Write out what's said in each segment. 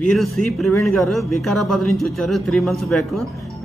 వీరు సి ప్రవీణ్ గారు వికారాబాద్ నుంచి వచ్చారు త్రీ మంత్స్ బ్యాక్.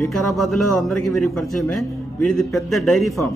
వికారాబాద్లో అందరికీ వీరికి పరిచయమే. వీరిది పెద్ద డైరీ ఫామ్.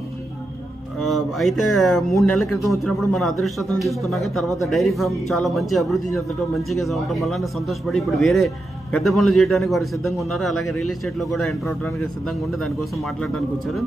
అయితే మూడు నెలల క్రితం వచ్చినప్పుడు మన అదృష్టతను తీసుకున్నాక తర్వాత డైరీ ఫామ్ చాలా మంచి అభివృద్ధి చెందడం మంచిగా ఉండటం వల్ల సంతోషపడి ఇప్పుడు వేరే పెద్ద పనులు చేయడానికి వారు సిద్ధంగా ఉన్నారు. అలాగే రియల్ ఎస్టేట్లో కూడా ఎంటర్ అవడానికి సిద్ధంగా ఉండి దానికోసం మాట్లాడడానికి వచ్చారు.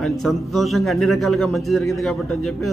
ఆయన సంతోషంగా అన్ని రకాలుగా మంచి జరిగింది కాబట్టి అని చెప్పి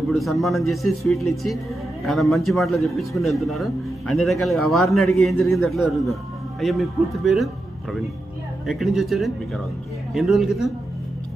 ఇప్పుడు సన్మానం చేసి స్వీట్లు ఇచ్చి ఆయన మంచి మాటలు చెప్పించుకుని వెళ్తున్నారు. అన్ని రకాలుగా వారిని అడిగి ఏం జరిగింది ఎట్లా జరుగుతుంది. అయ్యా మీ పూర్తి పేరు? ప్రవీణ్. ఎక్కడి నుంచి వచ్చారు? ఎన్ని రోజుల క్రితం?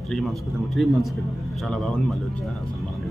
త్రీ మంత్స్ క్రితం త్రీ మంత్స్ క్రితం. చాలా బాగుంది మళ్ళీ వచ్చిన సన్మానం.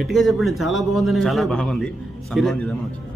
గట్టిగా చెప్పండి చాలా బాగుందని చాలా. బాగుంది. సన్మానం చేద్దామని వచ్చింది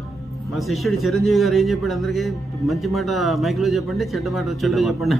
మా శిష్యుడు చిరంజీవి గారు ఏం చెప్పాడు అందరికి? మంచి మాట మైక్లో చెప్పండి చెడ్డ మాట మాట. చెప్పండి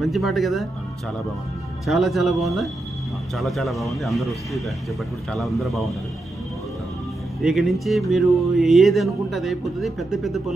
మంచి మాట కదా? చాలా బాగుంది. చాలా చాలా బాగుందా? చాలా చాలా బాగుంది. అందరూ వస్తే చెప్పట్టు కూడా చాలా అందరూ బాగుంటారు. ఇక నుంచి మీరు ఏది అనుకుంటే అది అయిపోతుంది. పెద్ద పెద్ద పనులు